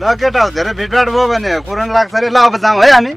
ल केटा हो धेरै भिडभाड भयो भने कोरोना लाग्छ अरे। ल अब जाउँ है हामी।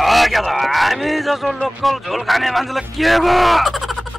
हामी जस्तो लोकल झोल खाने मान्छेलाई के गो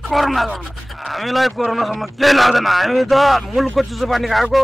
कोरोना कोरोना हामीलाई कोरोनासम्म केही लाग्दैन। हामी त मुलुकको चिसो पानी खाएको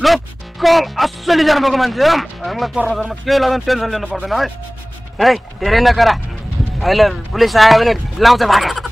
लोकल असली जन्मको मान्छे हौ। हामीलाई कोरोनासम्म केही लाग्दैन टेन्सन लिनु पर्दैन है। है धेरै नकरा अहिले पुलिस आयो भने लाउँछ भाका।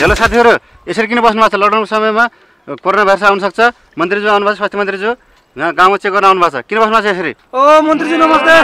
हेलो साथीहरू यसरी किन बस्नु भएको छ? लकडाउनको समयमा कोरोना भाइरस आउनु सक्छ मन्त्रीज्यू आउनु भएको छ स्वास्थ्य मन्त्रीज्यू? यहाँ गाउँमा चेक गर्न आउनु भएको छ। किन बस्नु भएको छ यसरी? ओ मन्त्रीजी नमस्ते।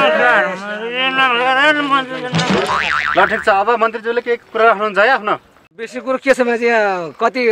ल ठिक छ। अब मन्त्रीज्यूले के कुरा राख्नुहुन्छ? है आफ्नो। बेसी कुरो के छ भने चाहिँ यहाँ कति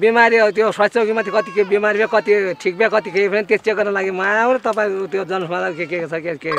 बिमारी त्यो स्वास्थ्य चौकीमाथि कति के बिमारी भयो कति ठिक भयो कति के भयो त्यो चेक गर्न लागि म आयो तपाईँको त्यो जनसमाचार के के छ के के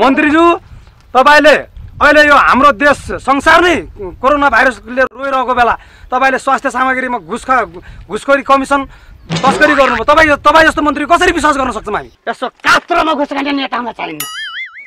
मन्त्रीज्यू तपाईँले अहिले यो हाम्रो देश संसार नै कोरोना भाइरसले रोइरहेको बेला तपाईँले स्वास्थ्य सामग्रीमा घुस घुसखोरी कमिसन तस्करी गर्नुभयो। तपाईँ तपाईँ जस्तो मन्त्री कसरी विश्वास गर्न सक्छौँ हामी? यस्तो कात्रोमा घुस खाने नेता हुन चाहिन्न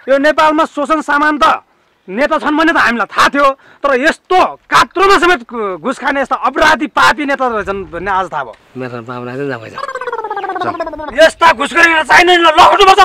यो नेपालमा शोषण सामान त नेता छन् भन्ने त हामीलाई थाहा थियो तर यस्तो कात्रोमा समेत घुस खाने यस्ता अपराधी पापी नेता रहेछन् भन्ने आज थाहा भयो। यस्ता घुसखोरी चाहिँदैन लग्नुपर्छ।